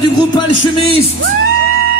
Du groupe Alchimiste.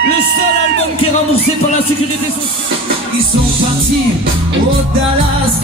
Le seul album qui est remboursé par la sécurité sociale. Ils sont partis au Dallas.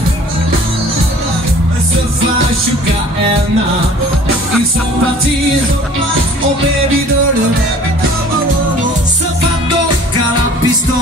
Se Sugar Erna. Ils sont partis au Baby Doll. Se Fato la pistole.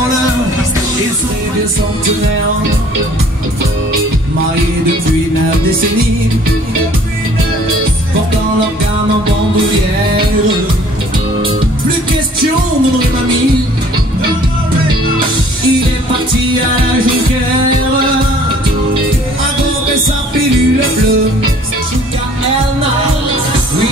Ils sont des centenaires. Mariés depuis neuf décennies.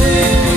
você.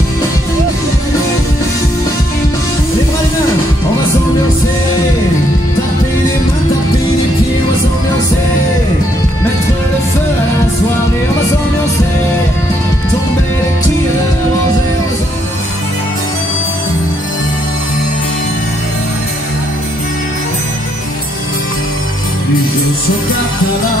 Nici eu sou catalã.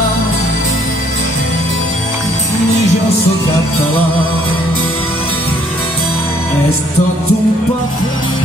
Nici eu sou catalã. És tot papo poble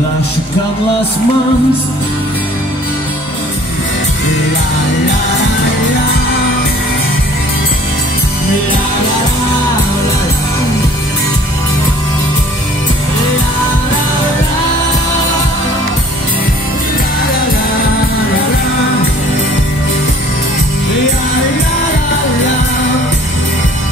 L'aixecant les mans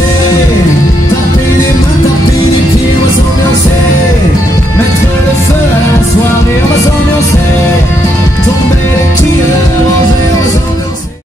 see.